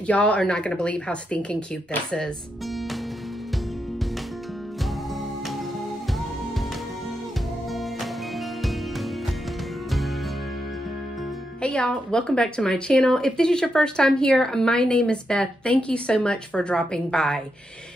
Y'all are not gonna believe how stinking cute this is. Hey y'all, welcome back to my channel. If this is your first time here, my name is Beth. Thank you so much for dropping by.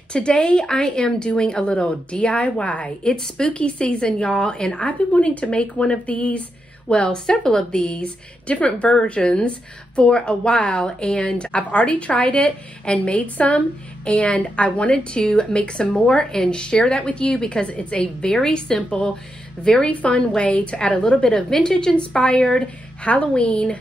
Today I am doing a little DIY. It's spooky season, y'all, and I've been wanting to make one of these well, several of these different versions for a while and I've already tried it and made some and I wanted to make some more and share that with you because it's a very simple, very fun way to add a little bit of vintage inspired Halloween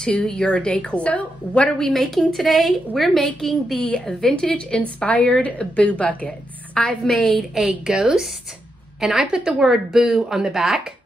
to your decor. So what are we making today? We're making the vintage inspired boo buckets. I've made a ghost and I put the word boo on the back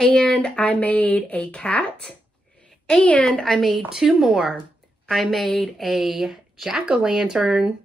and I made a cat and I made two more. I made a jack-o'-lantern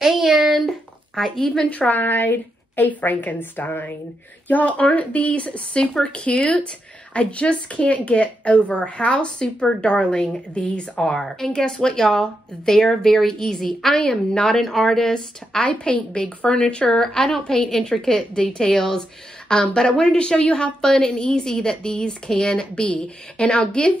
and I even tried a Frankenstein. Y'all, aren't these super cute? I just can't get over how super darling these are. And guess what, y'all? They're very easy. I am not an artist. I paint big furniture. I don't paint intricate details. Um, but I wanted to show you how fun and easy that these can be. And I'll give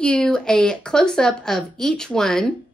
you a close-up of each one.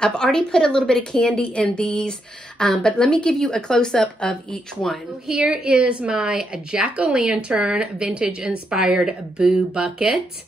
I've already put a little bit of candy in these, um, but let me give you a close-up of each one. Here is my jack-o'-lantern vintage inspired boo bucket.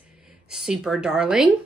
Super darling.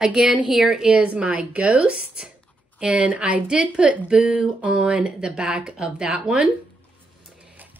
Again, here is my ghost. And I did put boo on the back of that one.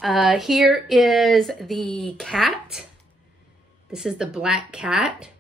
Uh, here is the cat. This is the black cat,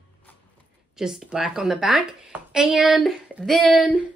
just black on the back. And then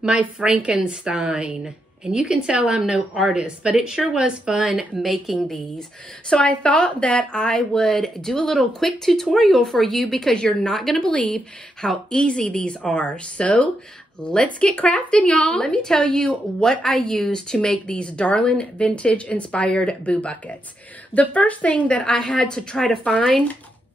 my Frankenstein. And you can tell I'm no artist, but it sure was fun making these. So I thought that I would do a little quick tutorial for you because you're not to believe how easy these are. So let's get crafting, y'all. Let me tell you what I use to make these darling vintage inspired boo buckets. The first thing that I had to try to find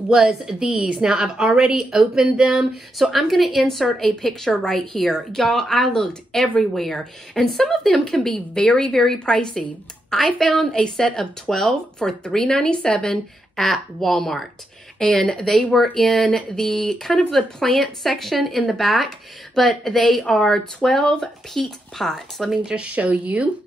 was these. Now, I've already opened them, so I'm going to insert a picture right here. Y'all, I looked everywhere, and some of them can be very, very pricey. I found a set of 12 for $3.97 at Walmart and they were in the kind of the plant section in the back, but they are 12 peat pots. Let me just show you.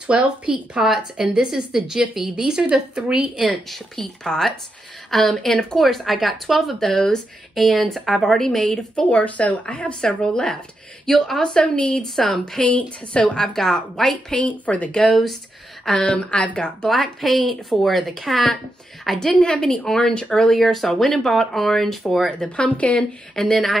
12 peat pots, and this is the Jiffy. These are the three inch peat pots. Um, and of course, I got 12 of those, and I've already made four, so I have several left. You'll also need some paint. So I've got white paint for the ghost. Um, I've got black paint for the cat. I didn't have any orange earlier, so I went and bought orange for the pumpkin. And then I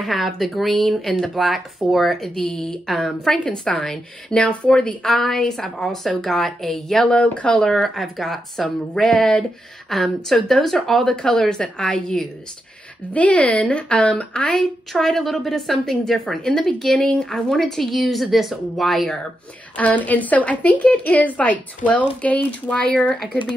have the green and the black for the um, Frankenstein. Now for the eyes, I've also got a yellow color. I've got some red. Um, so those are all the colors that I used. Then um, I tried a little bit of something different. In the beginning, I wanted to use this wire. Um, and so I think it is like 12 gauge wire. I could be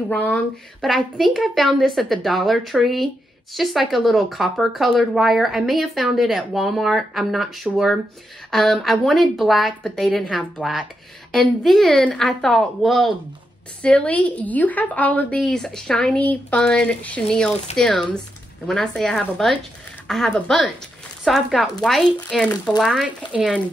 wrong, but I think I found this at the Dollar Tree. It's just like a little copper colored wire. I may have found it at Walmart. I'm not sure. Um, I wanted black, but they didn't have black. And then I thought, well, silly, you have all of these shiny, fun chenille stems and when I say I have a bunch, I have a bunch. So I've got white and black and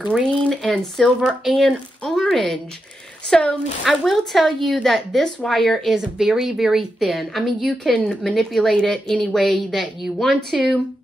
green and silver and orange. So I will tell you that this wire is very, very thin. I mean, you can manipulate it any way that you want to.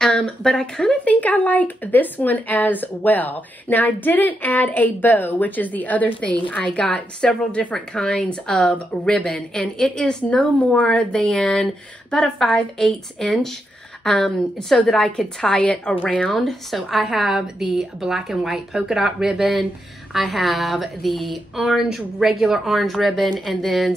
Um, but I kind of think I like this one as well. Now, I didn't add a bow, which is the other thing. I got several different kinds of ribbon, and it is no more than about a 5 8 inch um, so that I could tie it around. So I have the black and white polka dot ribbon. I have the orange, regular orange ribbon, and then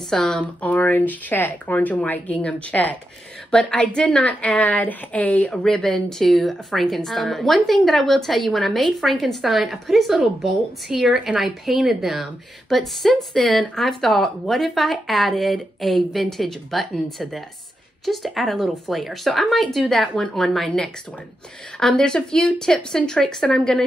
some orange check, orange and white gingham check. But I did not add a ribbon to Frankenstein. Um, one thing that I will tell you, when I made Frankenstein, I put his little bolts here and I painted them. But since then, I've thought, what if I added a vintage button to this? Just to add a little flair. So I might do that one on my next one. Um, there's a few tips and tricks that I'm going to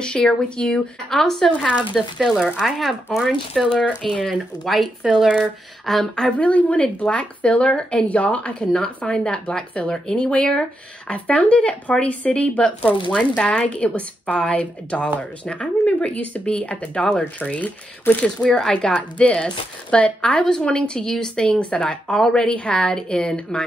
share with you. I also have the filler. I have orange filler and white filler. Um, I really wanted black filler and y'all, I could not find that black filler anywhere. I found it at Party City, but for one bag, it was $5. Now, I remember it used to be at the Dollar Tree, which is where I got this, but I was wanting to use things that I already had in my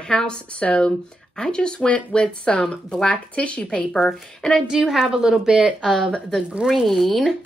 house so I just went with some black tissue paper and I do have a little bit of the green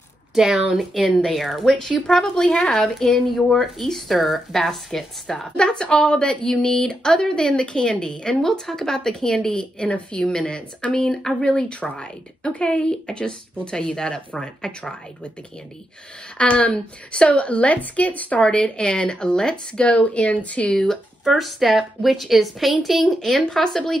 down in there, which you probably have in your Easter basket stuff. That's all that you need other than the candy. And we'll talk about the candy in a few minutes. I mean, I really tried, okay? I just will tell you that up front. I tried with the candy. Um, so let's get started and let's go into first step, which is painting and possibly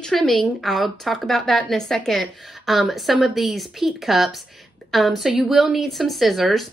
trimming. I'll talk about that in a second. Um, some of these peat cups. Um, so you will need some scissors.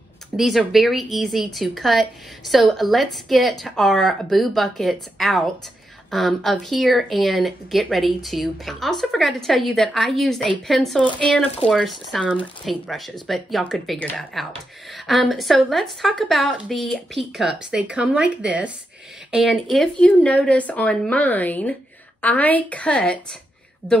These are very easy to cut. So let's get our boo buckets out um, of here and get ready to paint. I also forgot to tell you that I used a pencil and of course some paint brushes, but y'all could figure that out. Um, so let's talk about the peat cups. They come like this. And if you notice on mine, I cut the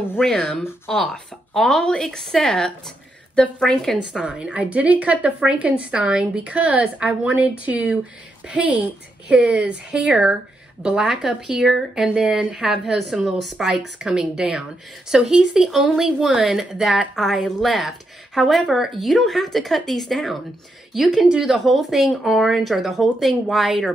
rim off, all except the Frankenstein. I didn't cut the Frankenstein because I wanted to paint his hair black up here and then have his, some little spikes coming down. So he's the only one that I left. However, you don't have to cut these down. You can do the whole thing orange or the whole thing white or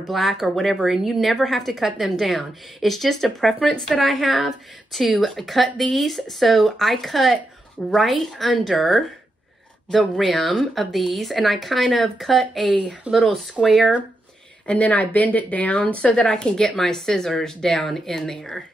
black or whatever, and you never have to cut them down. It's just a preference that I have to cut these. So I cut right under the rim of these and I kind of cut a little square and then I bend it down so that I can get my scissors down in there.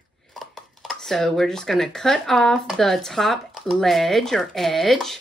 So we're just gonna cut off the top ledge or edge.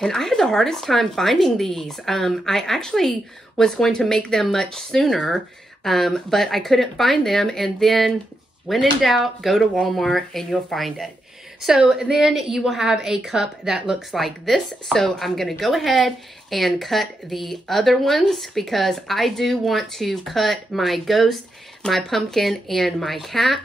And I had the hardest time finding these. Um, I actually was going to make them much sooner, um, but I couldn't find them. And then when in doubt, go to Walmart and you'll find it. So then you will have a cup that looks like this. So I'm to go ahead and cut the other ones because I do want to cut my ghost, my pumpkin, and my cat.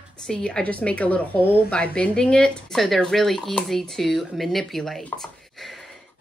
See, I just make a little hole by bending it. So they're really easy to manipulate.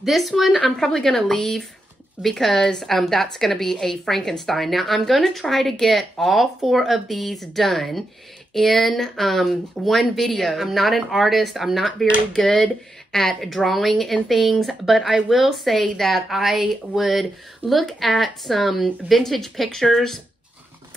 This one I'm probably to leave because um, that's going to be a Frankenstein. Now, I'm going to try to get all four of these done in um, one video. I'm not an artist. I'm not very good at drawing and things, but I will say that I would look at some vintage pictures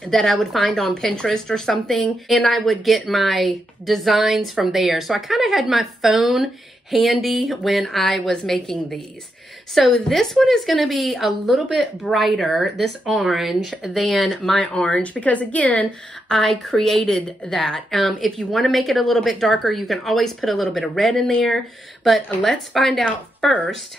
that I would find on Pinterest or something, and I would get my designs from there. So I kind of had my phone handy when I was making these. So this one is going to be a little bit brighter, this orange, than my orange because again, I created that. Um, if you want to make it a little bit darker, you can always put a little bit of red in there. But let's find out first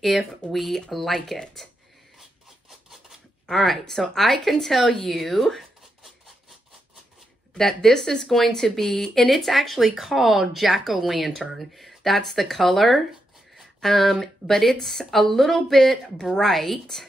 if we like it. All right, so I can tell you that this is going to be, and it's actually called Jack-O-Lantern. That's the color. Um, but it's a little bit bright,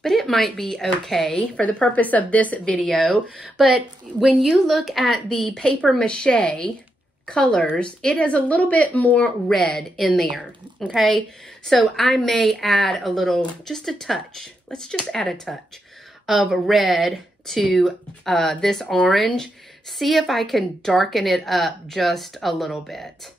but it might be okay for the purpose of this video. But when you look at the paper mache colors, it has a little bit more red in there, okay? So I may add a little, just a touch. Let's just add a touch of red to uh, this orange. See if I can darken it up just a little bit.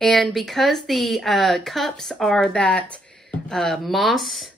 And because the uh, cups are that uh, moss,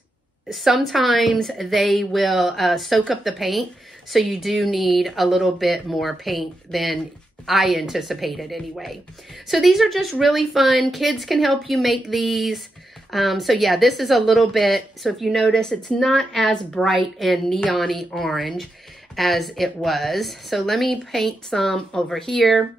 sometimes they will uh, soak up the paint. So you do need a little bit more paint than I anticipated anyway. So these are just really fun. Kids can help you make these. Um, so yeah, this is a little bit, so if you notice, it's not as bright and neon orange as it was. So let me paint some over here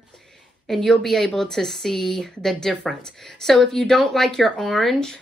and you'll be able to see the difference. So if you don't like your orange,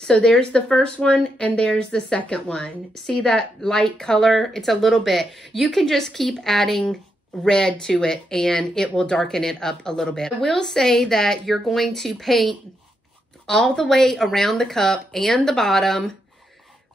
So there's the first one and there's the second one. See that light color? It's a little bit. You can just keep adding red to it and it will darken it up a little bit. I will say that you're going to paint all the way around the cup and the bottom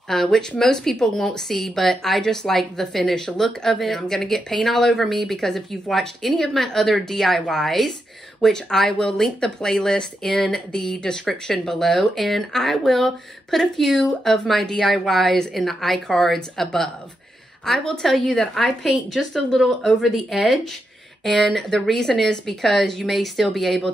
uh, which most people won't see, but I just like the finished look of it. I'm going to get paint all over me because if you've watched any of my other DIYs, which I will link the playlist in the description below, and I will put a few of my DIYs in the iCards above. I will tell you that I paint just a little over the edge and the reason is because you may still be able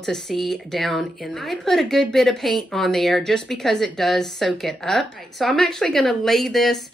to see down in there. I put a good bit of paint on there just because it does soak it up. Right, so I'm actually gonna lay this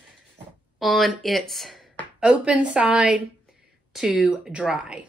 on its open side to dry.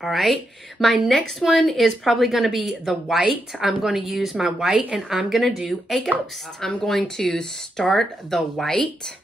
All right, my next one is probably gonna be the white. I'm gonna use my white and I'm gonna do a ghost. Uh-huh. I'm going to start the white.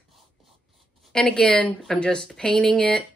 And again, I'm just painting it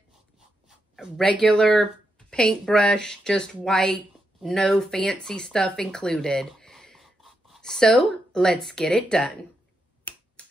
regular paintbrush, just white, no fancy stuff included. So let's get it done.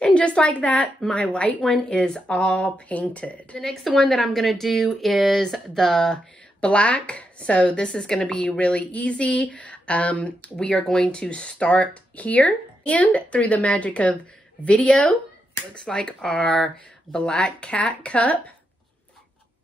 And just like that, my white one is all painted. The next one that I'm gonna do is the black. So this is gonna be really easy. Um, we are going to start here and through the magic of video. Looks like our black cat cup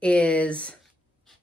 is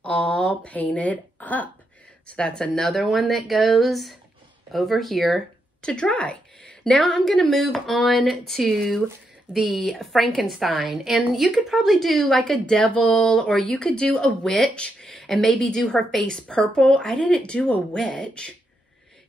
all painted up. So that's another one that goes over here to dry. Now I'm going to move on to the Frankenstein. And you could probably do like a devil or you could do a witch and maybe do her face purple. I didn't do a witch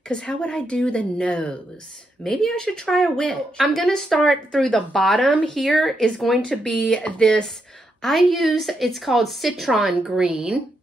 because how would I do the nose? Maybe I should try a witch. I'm going to start through the bottom. Here is going to be this I use, it's called Citron Green.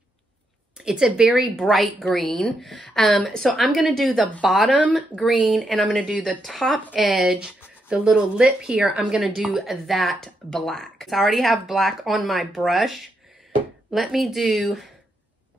It's a very bright green. Um, so I'm going to do the bottom green and I'm going to do the top edge, the little lip here. I'm going to do that black. So I already have black on my brush. Let me do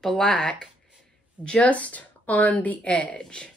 black just on the edge.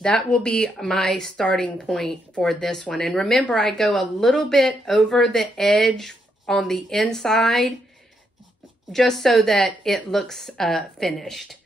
That will be my starting point for this one. And remember, I go a little bit over the edge on the inside just so that it looks uh, finished.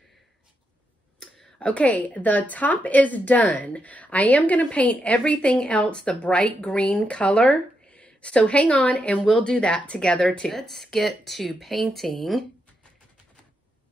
Okay, the top is done. I am going to paint everything else the bright green color. So hang on and we'll do that together too. Let's get to painting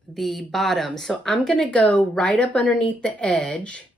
the bottom. So I'm going to go right up underneath the edge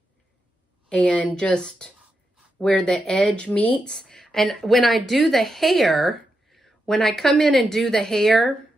and just where the edge meets. And when I do the hair, when I come in and do the hair,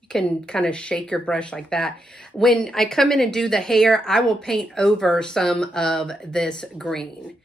you can kind of shake your brush like that. When I come in and do the hair, I will paint over some of this green.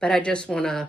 But I just want to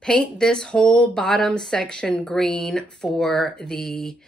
paint this whole bottom section green for the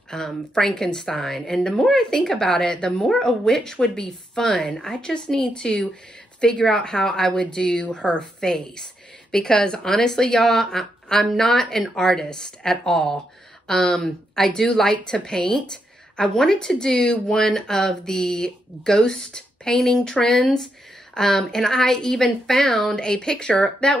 um, Frankenstein. And the more I think about it, the more a witch would be fun. I just need to figure out how I would do her face. Because honestly, y'all, I'm not an artist at all. Um, I do like to paint. I wanted to do one of the ghost painting trends. Um, and I even found a picture that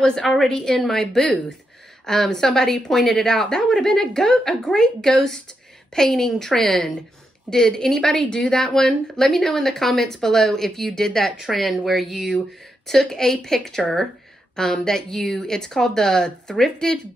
was already in my booth. Um, somebody pointed it out. That would have been a, go a great ghost painting trend. Did anybody do that one? Let me know in the comments below if you did that trend where you took a picture um, that you, it's called the thrifted,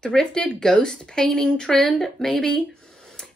thrifted ghost painting trend, maybe.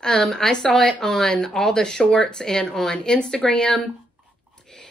Um, I saw it on all the shorts and on Instagram.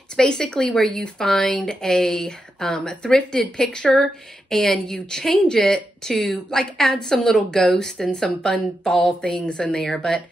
It's basically where you find a, um, a thrifted picture and you change it to like add some little ghost and some fun fall things in there. But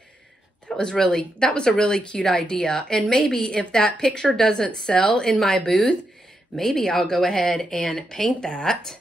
that was really, that was a really cute idea. And maybe if that picture doesn't sell in my booth, maybe I'll go ahead and paint that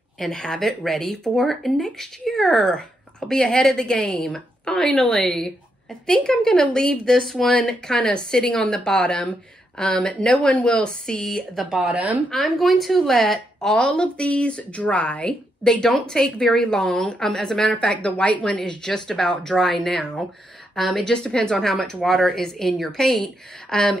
and have it ready for next year. I'll be ahead of the game, finally. I think I'm gonna leave this one kind of sitting on the bottom. Um, no one will see the bottom. I'm going to let all of these dry they don't take very long. Um, as a matter of fact, the white one is just about dry now. Um, it just depends on how much water is in your paint. Um,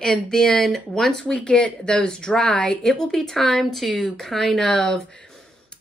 and then once we get those dry, it will be time to kind of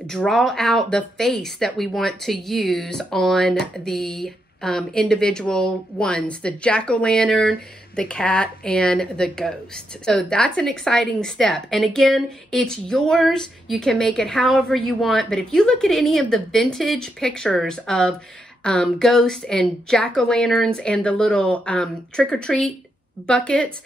draw out the face that we want to use on the um, individual ones, the jack-o'-lantern, the cat, and the ghost. So that's an exciting step. And again, it's yours. You can make it however you want. But if you look at any of the vintage pictures of um, ghosts and jack-o'-lanterns and the little um, trick-or-treat buckets,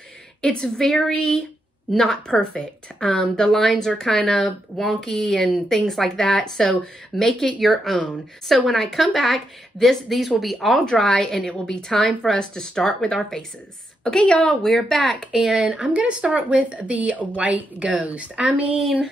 it's very not perfect. Um, the lines are kind of wonky and things like that. So make it your own. So when I come back, this these will be all dry and it will be time for us to start with our faces. Okay, y'all, we're back and I'm going to start with the white ghost. I mean,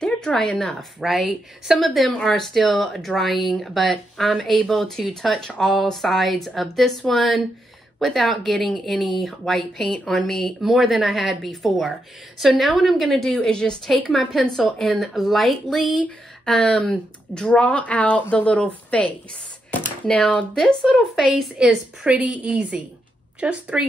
they're dry enough, right? Some of them are still drying, but I'm able to touch all sides of this one without getting any white paint on me more than I had before. So now what I'm gonna do is just take my pencil and lightly um, draw out the little face. Now this little face is pretty easy. Just three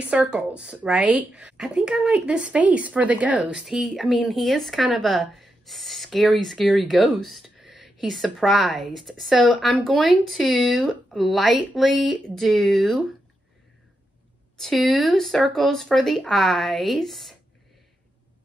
circles, right? I think I like this face for the ghost. He, I mean, he is kind of a scary, scary ghost. He's surprised. So I'm going to lightly do two circles for the eyes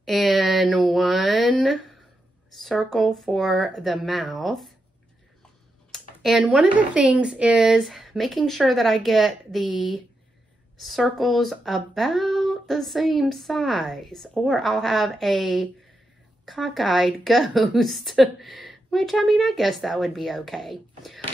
and one circle for the mouth. And one of the things is making sure that I get the circles about the same size or I'll have a cockeyed ghost, which I mean, I guess that would be okay.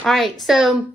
All right, so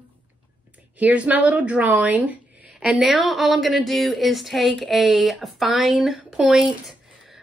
here's my little drawing. And now all I'm to do is take a fine point,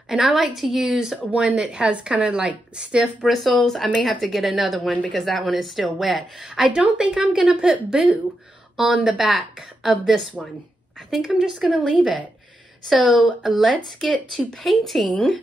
and I like to use one that has kind of like stiff bristles. I may have to get another one because that one is still wet. I don't think I'm to put Boo on the back of this one. I think I'm just to leave it. So let's get to painting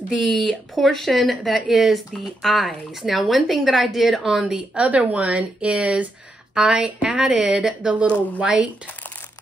the portion that is the eyes. Now, one thing that I did on the other one is I added the little white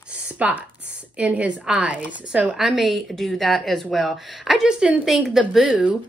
spots in his eyes. So I may do that as well. I just didn't think the boo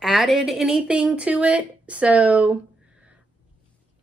added anything to it. So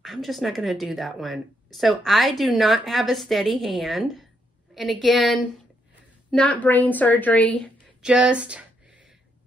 I'm just not going to do that one. So I do not have a steady hand. And again, not brain surgery, just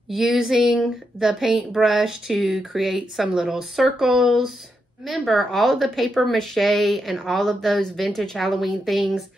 using the paintbrush to create some little circles. Remember, all of the paper mache and all of those vintage Halloween things,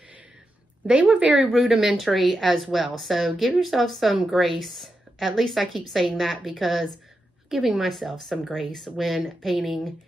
they were very rudimentary as well. So give yourself some grace. At least I keep saying that because I'm giving myself some grace when painting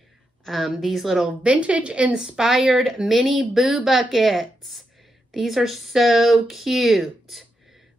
um, these little vintage inspired mini boo buckets. These are so cute.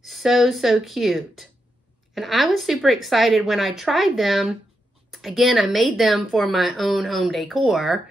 So, so cute. And I was super excited when I tried them. Again, I made them for my own home decor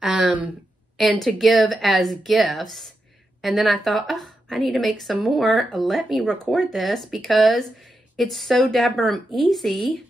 um, and to give as gifts. And then I thought, oh, I need to make some more. Let me record this because it's so damn easy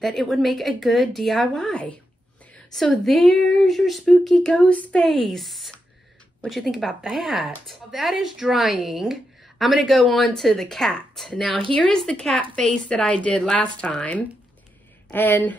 that it would make a good DIY. So there's your spooky ghost face. What you think about that? That is drying, I'm going to go on to the cat. Now, here is the cat face that I did last time. And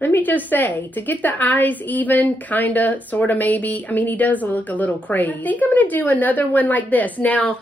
let me just say, to get the eyes even, kind of, sort of, maybe. I mean, he does look a little crazy. I think I'm going to do another one like this. Now,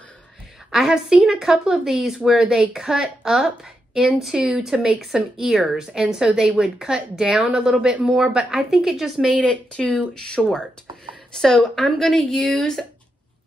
I have seen a couple of these where they cut up into to make some ears. And so they would cut down a little bit more, but I think it just made it too short. So I'm going to use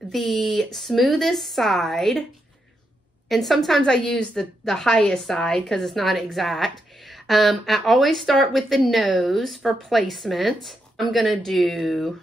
the smoothest side. And sometimes I use the, the highest side because it's not exact. Um, I always start with the nose for placement. I'm going to do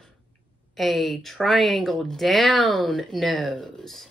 a triangle down nose.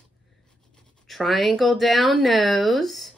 Triangle down nose,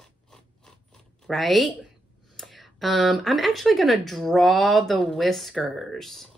right? Um, I'm actually going to draw the whiskers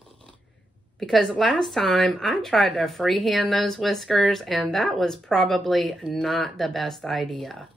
because last time I tried to freehand those whiskers and that was probably not the best idea.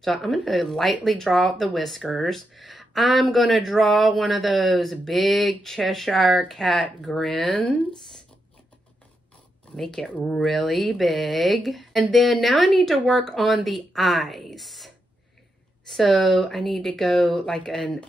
So I'm going to lightly draw the whiskers. I'm going to draw one of those big Cheshire Cat grins. Make it really big. And then now I need to work on the eyes. So I need to go like an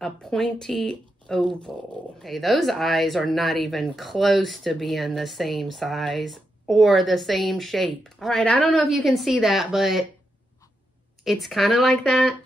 a pointy oval. Okay, those eyes are not even close to being the same size or the same shape. All right, I don't know if you can see that, but it's kind of like that.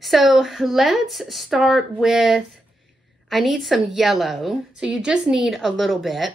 So let's start with, I need some yellow. So you just need a little bit.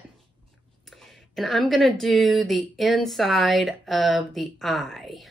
And I'm gonna do the inside of the eye.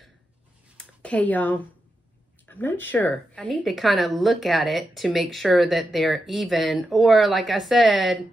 Okay, y'all. I'm not sure. I need to kind of look at it to make sure that they're even. Or like I said,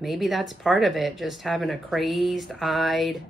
maybe that's part of it. Just having a crazed-eyed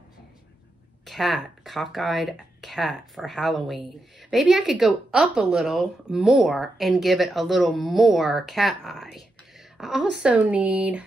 cat, cockeyed cat for Halloween. Maybe I could go up a little more and give it a little more cat eye. I also need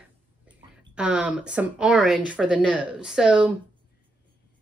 um, some orange for the nose. So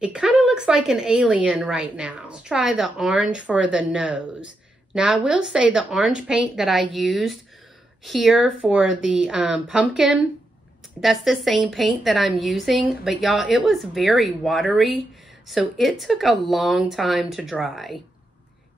it kind of looks like an alien right now. Let's try the orange for the nose. Now I will say the orange paint that I used here for the um, pumpkin, that's the same paint that I'm using, but y'all, it was very watery. So it took a long time to dry.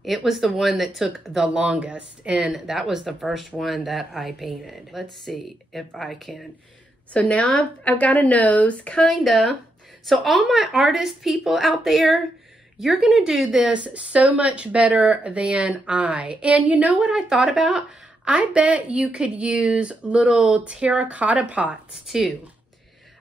It was the one that took the longest, and that was the first one that I painted. Let's see if I can. So now I've, I've got a nose, kinda. So all my artist people out there, you're gonna do this so much better than I. And you know what I thought about? I bet you could use little terracotta pots too.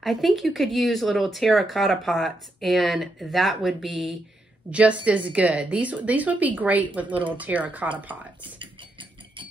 I think you could use little terracotta pots and that would be just as good. These, these would be great with little terracotta pots.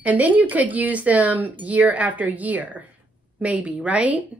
And then you could use them year after year, maybe, right?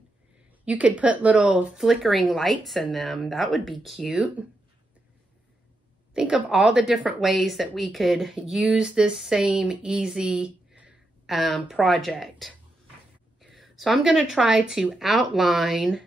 You could put little flickering lights in them. That would be cute. Think of all the different ways that we could use this same easy um, project. So I'm going to try to outline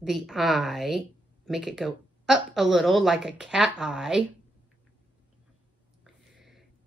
the eye, make it go up a little like a cat eye.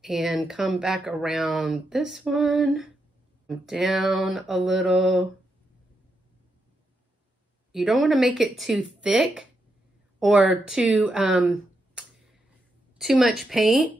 And come back around this one, down a little. You don't want to make it too thick or too, um, too much paint,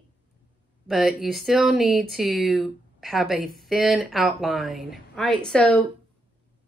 but you still need to have a thin outline. All right, so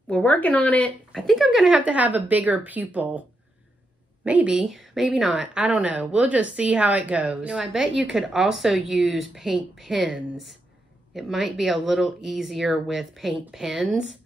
we're working on it. I think I'm going to have to have a bigger pupil. Maybe, maybe not. I don't know. We'll just see how it goes. You know, I bet you could also use paint pens. It might be a little easier with paint pens.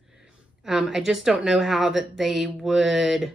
Um, I just don't know how that they would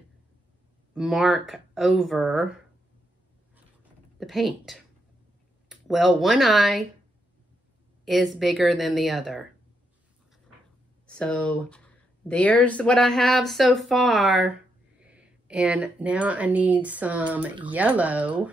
mark over the paint. Well, one eye is bigger than the other. So there's what I have so far. And now I need some yellow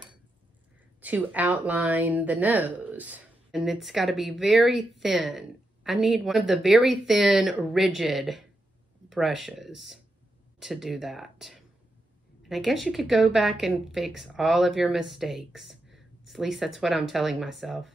to outline the nose. And it's got to be very thin. I need one of the very thin, rigid brushes to do that. And I guess you could go back and fix all of your mistakes. At least that's what I'm telling myself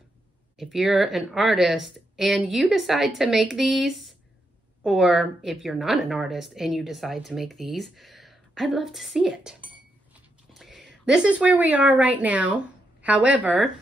if you're an artist and you decide to make these, or if you're not an artist and you decide to make these, I'd love to see it. This is where we are right now. However,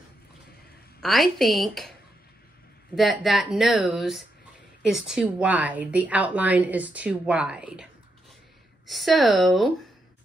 I think that that nose is too wide. The outline is too wide. So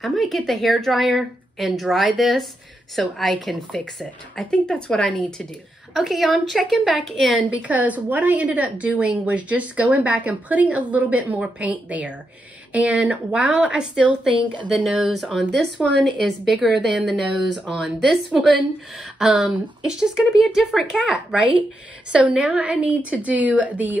I might get the hair dryer and dry this so I can fix it. I think that's what I need to do. Okay, y'all, I'm checking back in because what I ended up doing was just going back and putting a little bit more paint there. And while I still think the nose on this one is bigger than the nose on this one, um, it's just going to be a different cat, right? So now I need to do the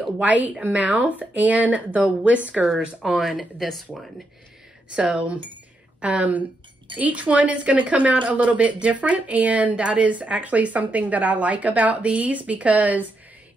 white mouth and the whiskers on this one. So um, each one is going to come out a little bit different and that is actually something that I like about these because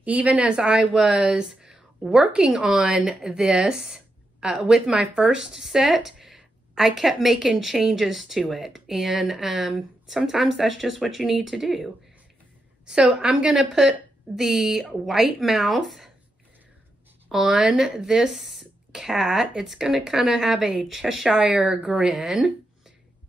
even as I was working on this uh, with my first set, I kept making changes to it and um, sometimes that's just what you need to do. So I'm going to put the white mouth on this cat. It's going to kind of have a Cheshire grin,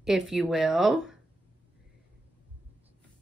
if you will.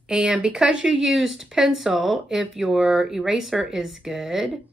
And because you used pencil, if your eraser is good,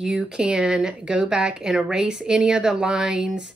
you can go back and erase any of the lines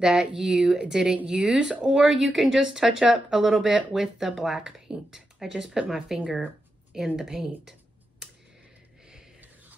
that you didn't use, or you can just touch up a little bit with the black paint. I just put my finger in the paint.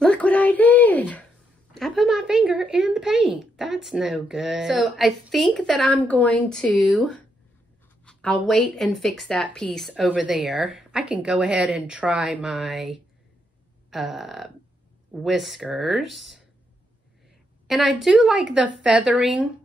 Look what I did. I put my finger in the paint. That's no good. So I think that I'm going to, I'll wait and fix that piece over there. I can go ahead and try my uh, whiskers. And I do like the feathering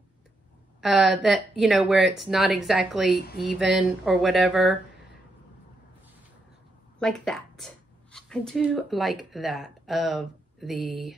uh, that, you know, where it's not exactly even or whatever. Like that. I do like that of the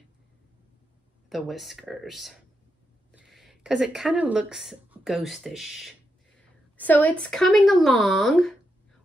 the whiskers because it kind of looks ghostish. So it's coming along.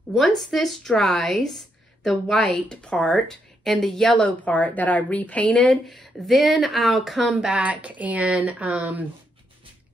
Once this dries, the white part and the yellow part that I repainted, then I'll come back and um,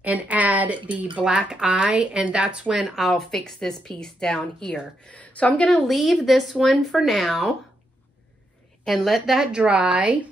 and add the black eye and that's when I'll fix this piece down here. So I'm gonna leave this one for now and let that dry.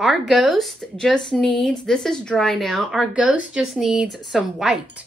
Our ghost just needs, this is dry now, our ghost just needs some white.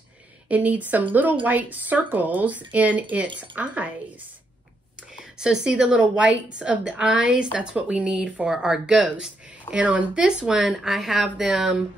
It needs some little white circles in its eyes. So see the little whites of the eyes? That's what we need for our ghost. And on this one, I have them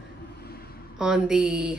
on the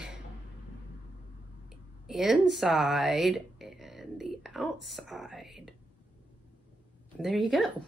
inside and the outside. There you go.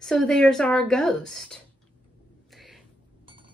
So there's our ghost.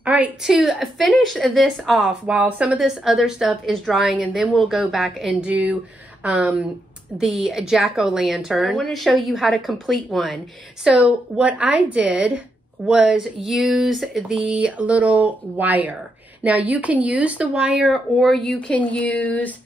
All right, to finish this off while some of this other stuff is drying and then we'll go back and do um, the jack-o'-lantern. I want to show you how to complete one. So what I did was use the little wire. Now you can use the wire or you can use,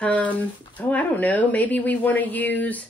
um, oh, I don't know, maybe we want to use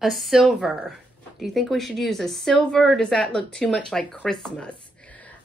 a silver. Do you think we should use a silver? does that look too much like Christmas?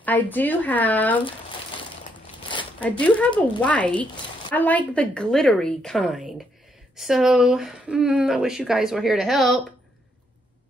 I do have, I do have a white. I like the glittery kind. So, mm, I wish you guys were here to help.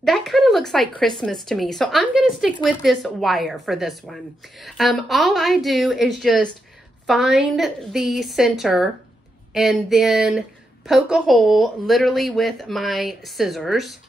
That kind of looks like Christmas to me. So I'm going to stick with this wire for this one. Um, all I do is just find the center and then poke a hole literally with my scissors.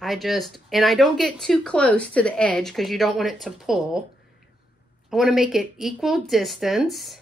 I just, and I don't get too close to the edge because you don't want it to pull. I want to make it equal distance.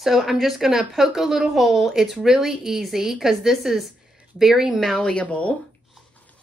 So I'm just going to poke a little hole. It's really easy because this is very malleable.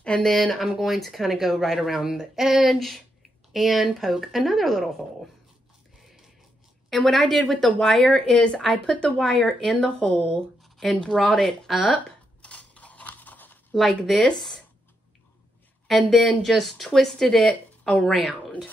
And then I'm going to kind of go right around the edge and poke another little hole. And what I did with the wire is I put the wire in the hole and brought it up like this and then just twisted it around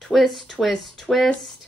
twist, twist, twist.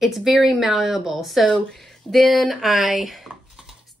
It's very malleable. So then I,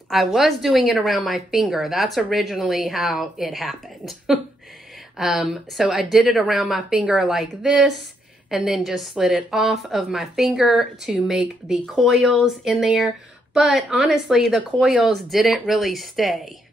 I was doing it around my finger. That's originally how it happened. um, so I did it around my finger like this and then just slid it off of my finger to make the coils in there. But honestly, the coils didn't really stay.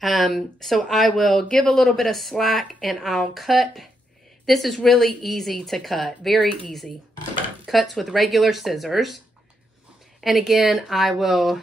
Um, so I will give a little bit of slack and I'll cut. This is really easy to cut, very easy. Cuts with regular scissors. And again, I will,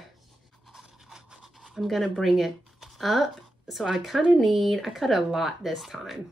I'm gonna bring it up. So I kind of need, I cut a lot this time.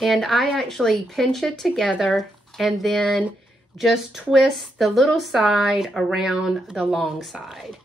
And I actually pinch it together and then just twist the little side around the long side.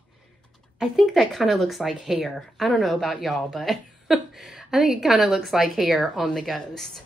I think that kind of looks like hair. I don't know about y'all, but I think it kind of looks like hair on the ghost.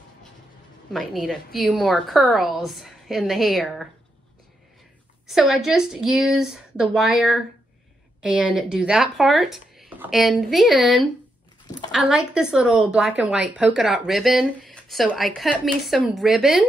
Might need a few more curls in the hair. So I just use the wire and do that part. And then I like this little black and white polka dot ribbon. So I cut me some ribbon.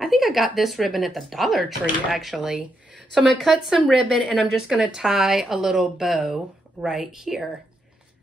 I think I got this ribbon at the Dollar Tree, actually. So I'm going to cut some ribbon and I'm just going to tie a little bow right here.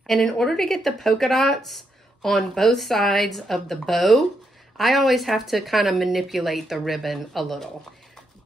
And in order to get the polka dots on both sides of the bow, I always have to kind of manipulate the ribbon a little.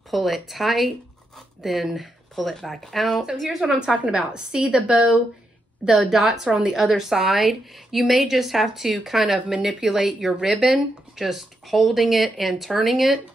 Pull it tight, then pull it back out. So here's what I'm talking about. See the bow, the dots are on the other side. You may just have to kind of manipulate your ribbon, just holding it and turning it.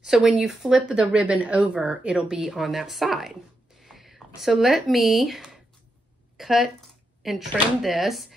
So when you flip the ribbon over, it'll be on that side. So let me cut and trim this.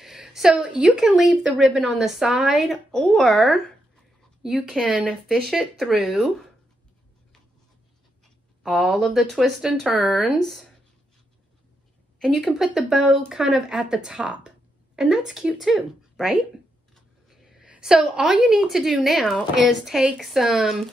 So you can leave the ribbon on the side or you can fish it through all of the twists and turns. And you can put the bow kind of at the top. And that's cute too, right? So all you need to do now is take some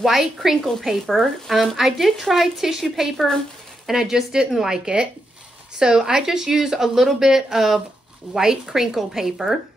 white crinkle paper. Um, I did try tissue paper and I just didn't like it. So I just use a little bit of white crinkle paper.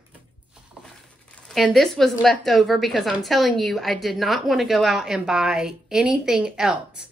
And this was left over because I'm telling you, I did not want to go out and buy anything else.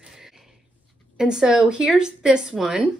And so here's this one.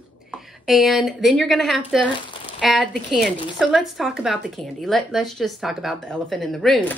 And then you're going to have to add the candy. So let's talk about the candy. Let, let's just talk about the elephant in the room.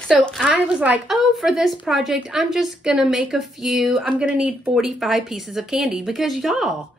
So I was like, oh, for this project, I'm just going to make a few. I'm going to need 45 pieces of candy because y'all,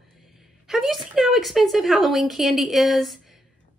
have you seen how expensive Halloween candy is?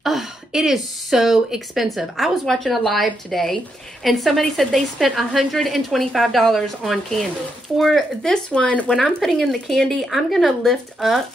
Oh, it is so expensive. I was watching a live today and somebody said they spent $125 on candy. For this one, when I'm putting in the candy, I'm going to lift up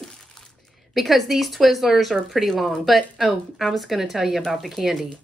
because these Twizzlers are pretty long. But, oh, I was going to tell you about the candy.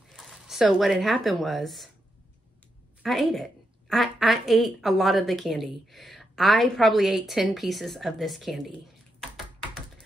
So what had happened was I ate it. I, I ate a lot of the candy. I probably ate 10 pieces of this candy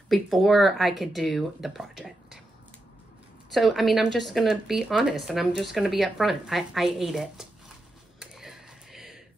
before I could do the project. So, I mean, I'm just going to be honest and I'm just going to be upfront. I, I ate it.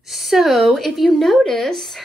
So, if you notice,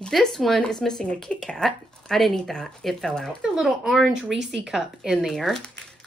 this one is missing a Kit Kat. I didn't eat that. It fell out. The little orange Reese cup in there,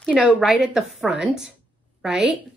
you know, right at the front, right?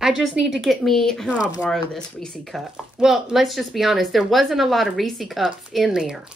I just need to get me, oh, I'll borrow this Reese cup. Well, let's just be honest. There wasn't a lot of Reese cups in there.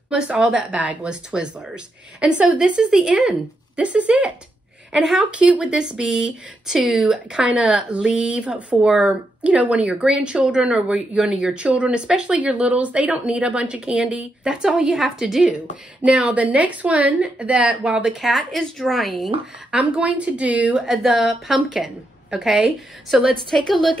Almost all that bag was Twizzlers. And so this is the end. This is it. And how cute would this be to kind of leave for, you know, one of your grandchildren or one of your children, especially your littles. They don't need a bunch of candy. That's all you have to do. Now, the next one that while the cat is drying, I'm going to do the pumpkin, okay? So let's take a look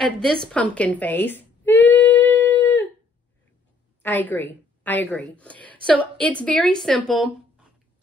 at this pumpkin face. I agree. I agree. So it's very simple.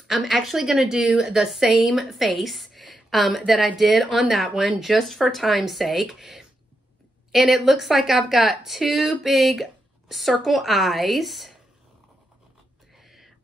I'm actually going to do the same face um, that I did on that one just for time's sake. And it looks like I've got two big circle eyes.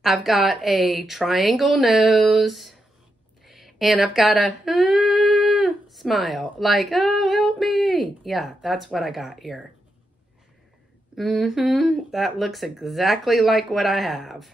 I've got a triangle nose. And I've got a uh, smile. Like, oh, help me. Yeah, that's what I got here. Mm-hmm. That looks exactly like what I have.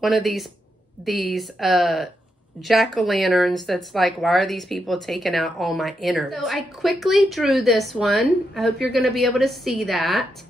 One of these these uh, jack-o'-lanterns that's like, why are these people taking out all my innards? So I quickly drew this one. I hope you're going to be able to see that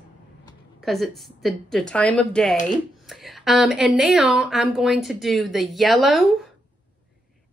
because it's the, the time of day. Um, and now I'm going to do the yellow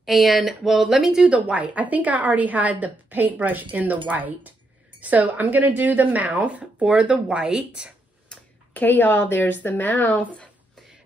and, well, let me do the white. I think I already had the paintbrush in the white. So I'm going to do the mouth for the white. Okay, y'all, there's the mouth.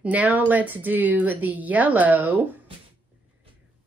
Now let's do the yellow.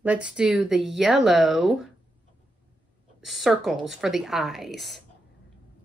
Let's do the yellow circles for the eyes.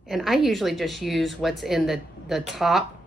And I usually just use what's in the, the top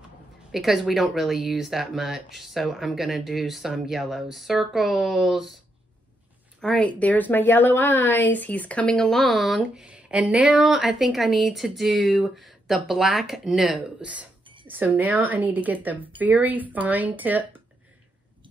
because we don't really use that much. So I'm to do some yellow circles. All right, there's my yellow eyes. He's coming along. And now I think I need to do the black nose. So now I need to get the very fine tip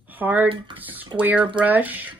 hard square brush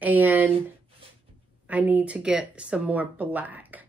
and I need to get some more black.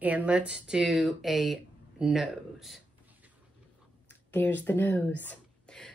And let's do a nose. There's the nose.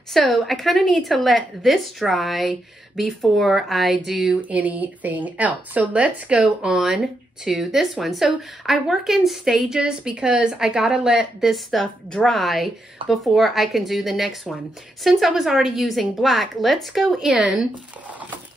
So I kind of need to let this dry before I do anything else. So let's go on to this one. So I work in stages because I gotta let this stuff dry before I can do the next one. Since I was already using black, let's go in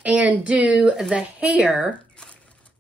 and do the hair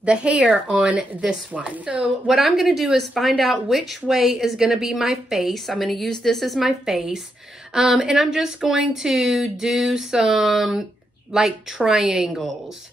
the hair on this one. So what I'm to do is find out which way is to be my face. I'm to use this as my face. Um, and I'm just going to do some like triangles.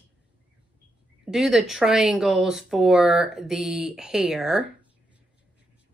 Do the triangles for the hair.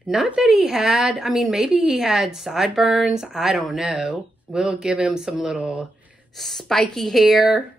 Not that he had, I mean, maybe he had sideburns. I don't know. We'll give him some little spiky hair.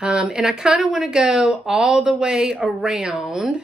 Um, and I kind of want to go all the way around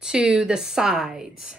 to the sides.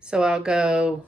So I'll go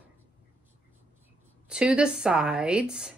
to the sides.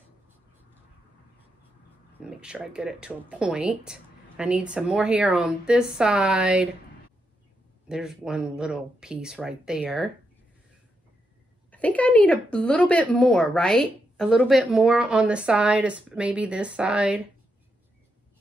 Make sure I get it to a point. I need some more hair on this side. There's one little piece right there. I think I need a little bit more, right? a little bit more on the side, maybe this side.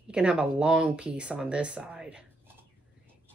You can have a long piece on this side.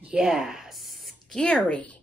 Yeah, scary.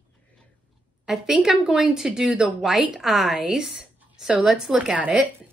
I think I'm going to do the white eyes. So let's look at it.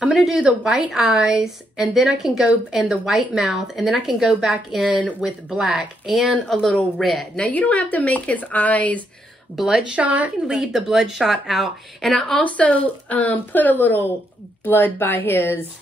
I'm going to do the white eyes and then I can go and the white mouth and then I can go back in with black and a little red. Now you don't have to make his eyes bloodshot. You can leave the bloodshot out. And I also um, put a little blood by his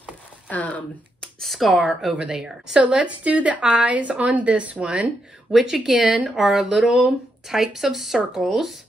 um, scar over there. So let's do the eyes on this one, which again are little types of circles.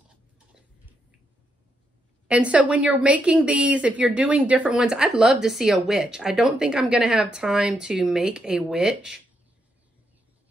And so when you're making these, if you're doing different ones, I'd love to see a witch. I don't think I'm going to have time to make a witch,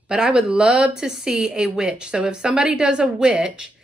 but I would love to see a witch. So if somebody does a witch,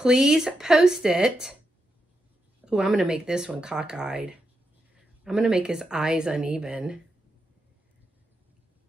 Please post it. Oh, I'm going to make this one cockeyed. I'm going to make his eyes uneven.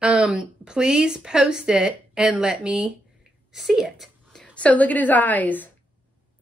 Um, please post it and let me see it. So look at his eyes.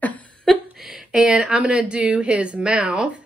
and I'm going to do his mouth.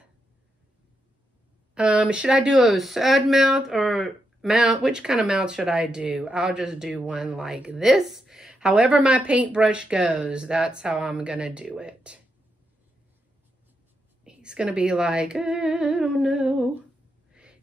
Um, should I do a sad mouth or mouth? Which kind of mouth should I do? I'll just do one like this. However my paintbrush goes, that's how I'm going to do it. He's going to be like, I don't know.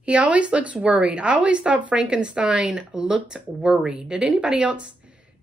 He always looks worried. I always thought Frankenstein looked worried. Did anybody else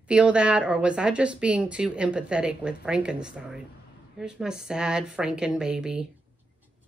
feel that? Or was I just being too empathetic with Frankenstein? Here's my sad Franken baby.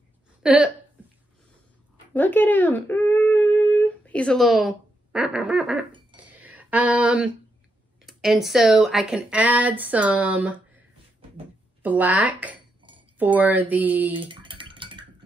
Look at him. Mm, he's a little... Um, and so I can add some black for the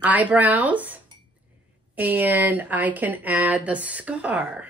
eyebrows and I can add the scar.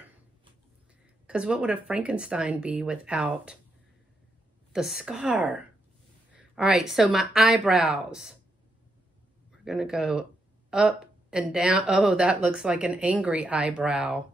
Because what would a Frankenstein be without the scar? All right, so my eyebrows. We're going to go up and down. Oh, that looks like an angry eyebrow.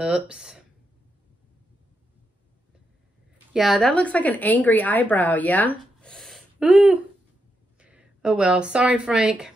Oops. Yeah, that looks like an angry eyebrow, yeah? Ooh. Oh well, sorry, Frank.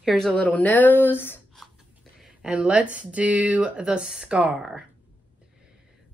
Here's a little nose. And let's do the scar.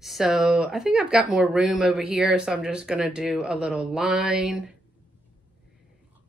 So I think I've got more room over here, so I'm just gonna do a little line.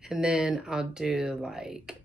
And then I'll do like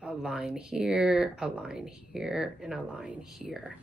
a line here, a line here, and a line here.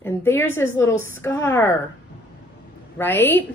And there's his little scar, right?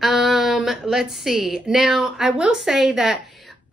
Um, let's see. Now, I will say that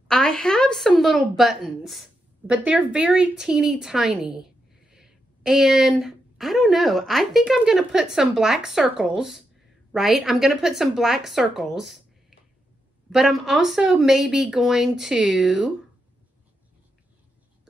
I have some little buttons, but they're very teeny tiny. And I don't know. I think I'm going to put some black circles, right? I'm going to put some black circles. But I'm also maybe going to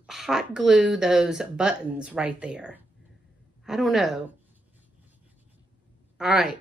hot glue those buttons right there. I don't know. All right.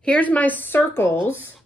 Here's my circles,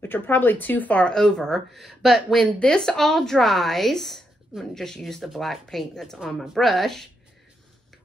which are probably too far over. But when this all dries, I'm going to just use the black paint that's on my brush.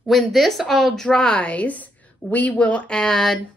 When this all dries, we will add,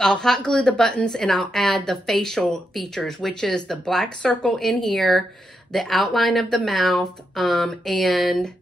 I'll hot glue the buttons and I'll add the facial features, which is the black circle in here, the outline of the mouth, um, and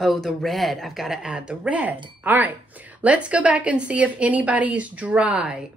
Oh, the red. I've got to add the red. All right. Let's go back and see if anybody's dry.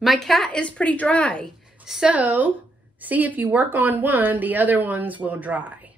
My cat is pretty dry. So see if you work on one, the other ones will dry.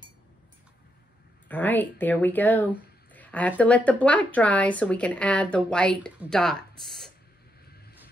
All right, there we go. I have to let the black dry so we can add the white dots.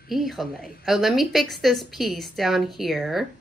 Híjole. Oh, let me fix this piece down here.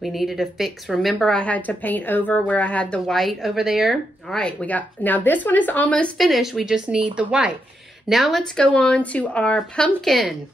We needed to fix, remember I had to paint over where I had the white over there? All right, we got, now this one is almost finished. We just need the white. Now let's go on to our pumpkin.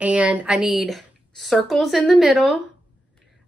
And I need circles in the middle.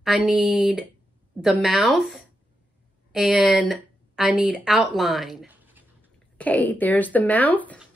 I need the mouth and I need outline. Okay, there's the mouth.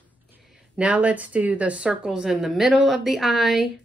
Now let's do the circles in the middle of the eye.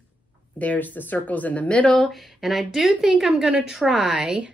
There's the circles in the middle. And I do think I'm gonna try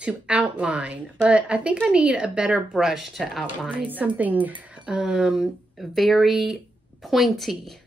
to outline, but I think I need a better brush to outline. Something um, very pointy.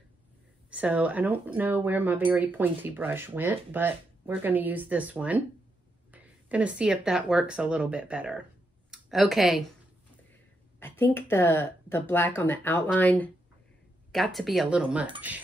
So I don't know where my very pointy brush went, but we're gonna use this one. Gonna see if that works a little bit better. Okay, I think the, the black on the outline got to be a little much.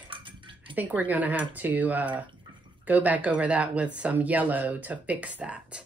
I think we're gonna have to uh, go back over that with some yellow to fix that.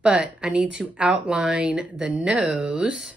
But I need to outline the nose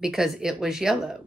because it was yellow.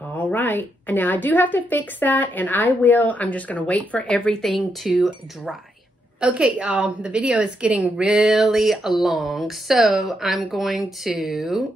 All right, and now I do have to fix that and I will, I'm just gonna wait for everything to dry. Okay, y'all, the video is getting really long, so I'm going to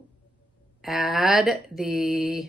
add the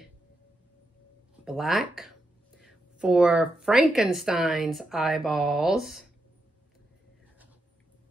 black for Frankenstein's eyeballs.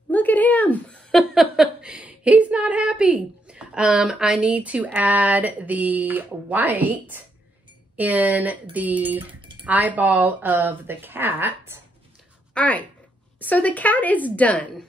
Look at him. He's not happy. Um, I need to add the white in the eyeball of the cat. All right, so the cat is done.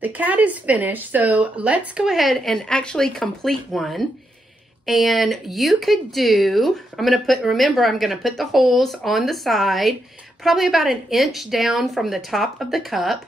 The cat is finished, so let's go ahead and actually complete one. And you could do, I'm going to put, remember, I'm going to put the holes on the side, probably about an inch down from the top of the cup.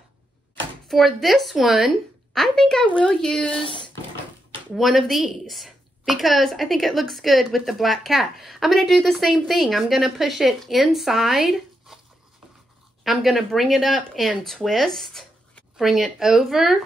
For this one, I think I will use one of these because I think it looks good with the black cat. I'm going to do the same thing. I'm going to push it inside. I'm going to bring it up and twist. Bring it over.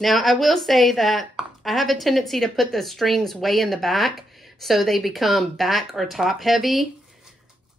Now, I will say that I have a tendency to put the strings way in the back so they become back or top heavy.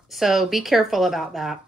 So be careful about that.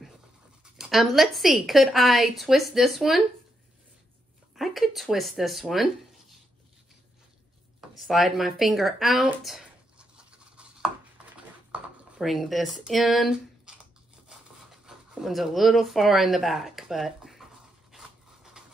Um, let's see, could I twist this one? I could twist this one. Slide my finger out. Bring this in. That one's a little far in the back, but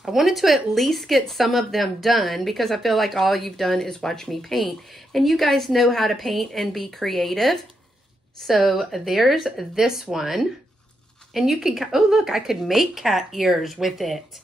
I wanted to at least get some of them done because I feel like all you've done is watch me paint. And you guys know how to paint and be creative. So there's this one. And you can, oh look, I could make cat ears with it.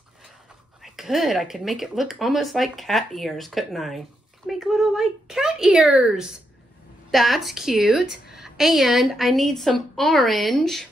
I could, I could make it look almost like cat ears, couldn't I? Make little like cat ears. That's cute. And I need some orange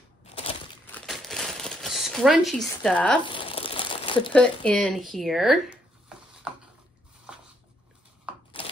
scrunchy stuff to put in here.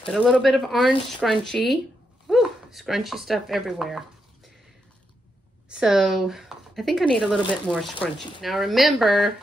Put a little bit of orange scrunchy. Woo, scrunchy stuff everywhere. So I think I need a little bit more scrunchy. Now remember,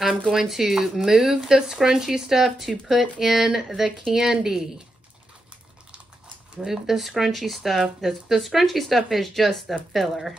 I'm going to move the scrunchy stuff to put in the candy. Move the scrunchy stuff. The, the scrunchy stuff is just the filler.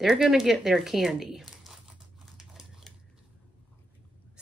They're going to get their candy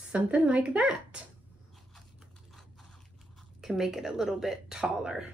something like that. Can make it a little bit taller.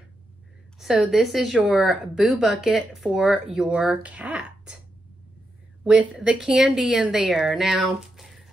So this is your boo bucket for your cat with the candy in there. Now,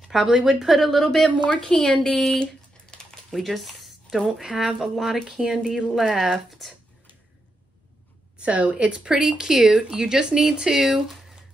probably would put a little bit more candy. We just don't have a lot of candy left. So it's pretty cute. You just need to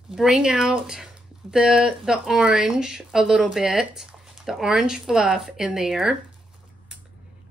bring out the, the orange a little bit the orange fluff in there.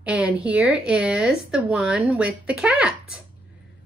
And here is the one with the cat.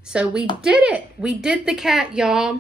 So we did it. We did the cat, y'all.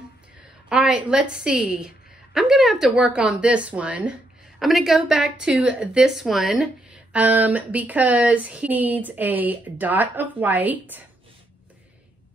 All right, let's see. I'm to have to work on this one. I'm to go back to this one um, because he needs a dot of white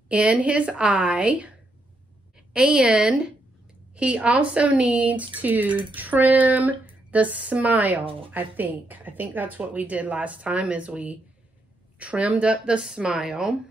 in his eye and he also needs to trim the smile, I think. I think that's what we did last time is we trimmed up the smile.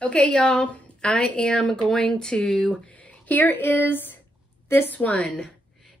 Okay, y'all, I am going to, here is this one.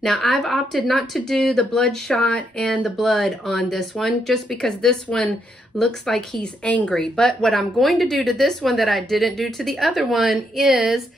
Now, I've opted not to do the bloodshot and the blood on this one just because this one looks like he's angry. But what I'm going to do to this one that I didn't do to the other one is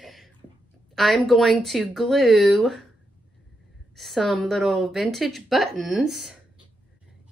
I'm going to glue some little vintage buttons.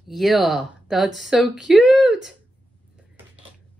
Yeah, that's so cute.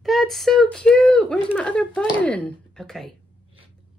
That's so cute. Where's my other button? Okay,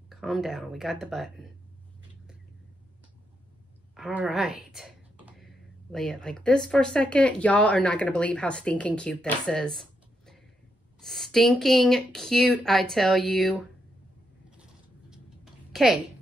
calm down. We got the button. All right. Lay it like this for a second. Y'all are not going to believe how stinking cute this is. Stinking cute, I tell you. Okay,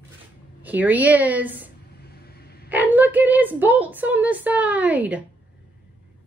here he is. And look at his bolts on the side.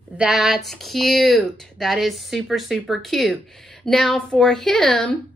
That's cute. That is super, super cute. Now for him,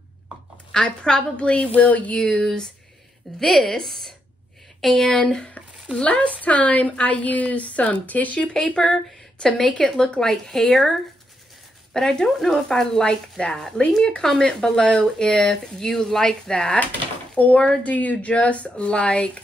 I probably will use this. And last time I used some tissue paper to make it look like hair. But I don't know if I like that. Leave me a comment below if you like that. Or do you just like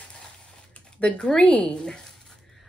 the green?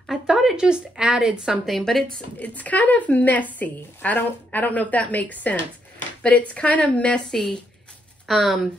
I thought it just added something, but it's it's kind of messy. I don't I don't know if that makes sense, but it's kind of messy. Um,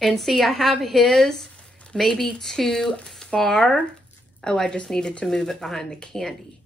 and see, I have his maybe too far. Oh, I just needed to move it behind the candy.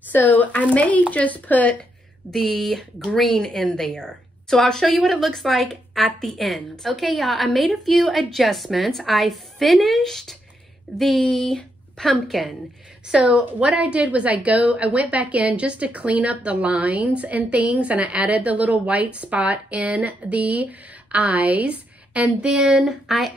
So I may just put the green in there. So I'll show you what it looks like at the end. Okay, y'all, I made a few adjustments. I finished the pumpkin. So what I did was I go, I went back in just to clean up the lines and things and I added the little white spot in the eyes. And then I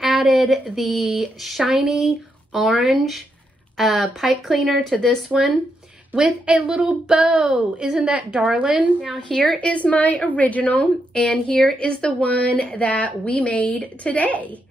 added the shiny orange uh, pipe cleaner to this one with a little bow. Isn't that darling? Now here is my original and here is the one that we made today.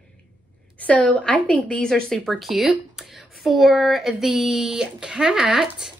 So I think these are super cute. For the cat,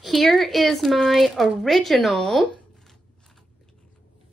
here is my original.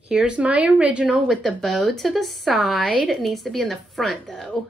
Here's my original with the bow to the side. It needs to be in the front though.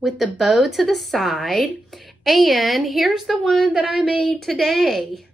With the bow to the side. And here's the one that I made today.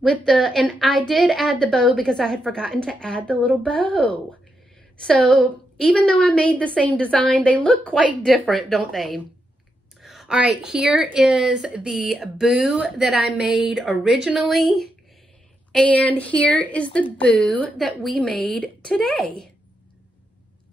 With the, and I did add the bow because I had forgotten to add the little bow. So even though I made the same design, they look quite different, don't they? All right, here is the boo that I made originally. And here is the boo that we made today.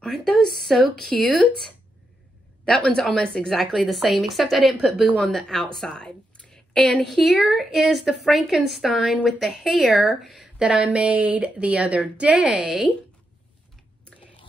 Aren't those so cute? That one's almost exactly the same, except I didn't put Boo on the outside. And here is the Frankenstein with the hair that I made the other day.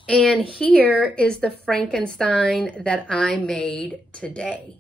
And here is the Frankenstein that I made today.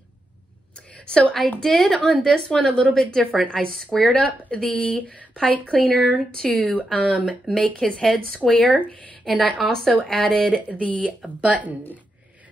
So I did on this one a little bit different. I squared up the pipe cleaner to um, make his head square. And I also added the button.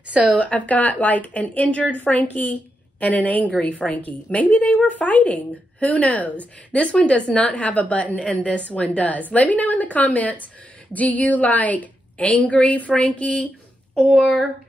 So I've got like an injured Frankie and an angry Frankie. Maybe they were fighting. Who knows? This one does not have a button and this one does. Let me know in the comments, do you like angry Frankie or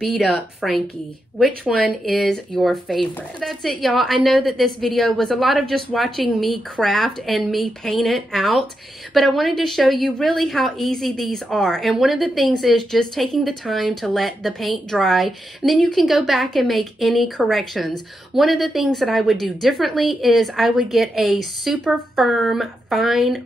beat up Frankie. Which one is your favorite? So that's it, y'all. I know that this video was a lot of just watching me craft and me paint it out, but I wanted to show you really how easy these are. And one of the things is just taking the time to let the paint dry, and then you can go back and make any corrections. One of the things that I would do differently is I would get a super firm, fine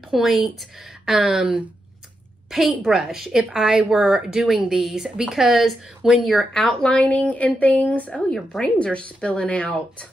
point, um, paintbrush if I were doing these because when you're outlining and things, oh, your brains are spilling out.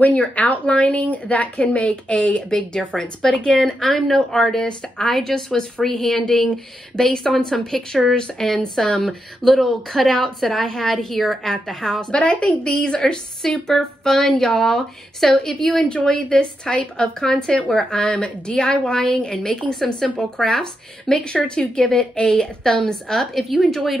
When you're outlining, that can make a big difference. But again, I'm no artist. I just was freehanding based on some pictures and some little cutouts that I had here at the house. But I think these are super fun, y'all. So if you enjoy this type of content where I'm DIYing and making some simple crafts, make sure to give it a thumbs up. If you enjoyed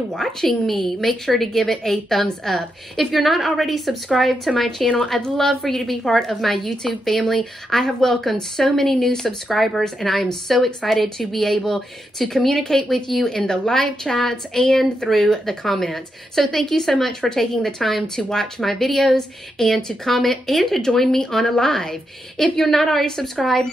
watching me, make sure to give it a thumbs up. If you're not already subscribed to my channel, I'd love for you to be part of my YouTube family. I have welcomed so many new subscribers and I am so excited to be able to communicate with you in the live chats and through the comments. So thank you so much for taking the time to watch my videos and to comment and to join me on a live. If you're not already subscribed,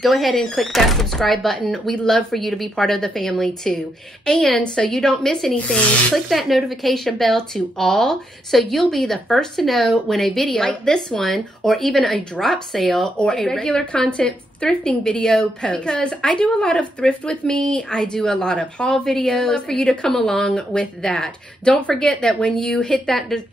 go ahead and click that subscribe button. We'd love for you to be part of the family too. And so you don't miss anything, click that notification bell to all so you'll be the first to know when a video like this one or even a drop sale or a regular content thrifting video post because I do a lot of thrift with me. I do a lot of haul videos for you to come along with that. Don't forget that when you hit that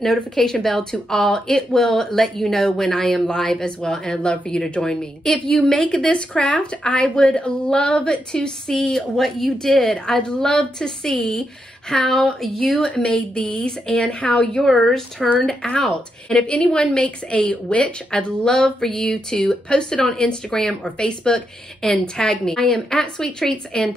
notification bell to all, it will let you know when I am live as well. And I'd love for you to join me. If you make this craft, I would love to see what you did. I'd love to see how you made these and how yours turned out. And if anyone makes a witch, I'd love for you to post it on Instagram or Facebook and tag me. I am at Sweet Treats and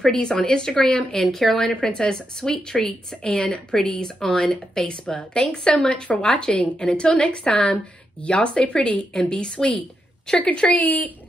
Pretties on Instagram and Carolina Princess Sweet Treats and Pretties on Facebook. Thanks so much for watching. And until next time, y'all stay pretty and be sweet. Trick or treat!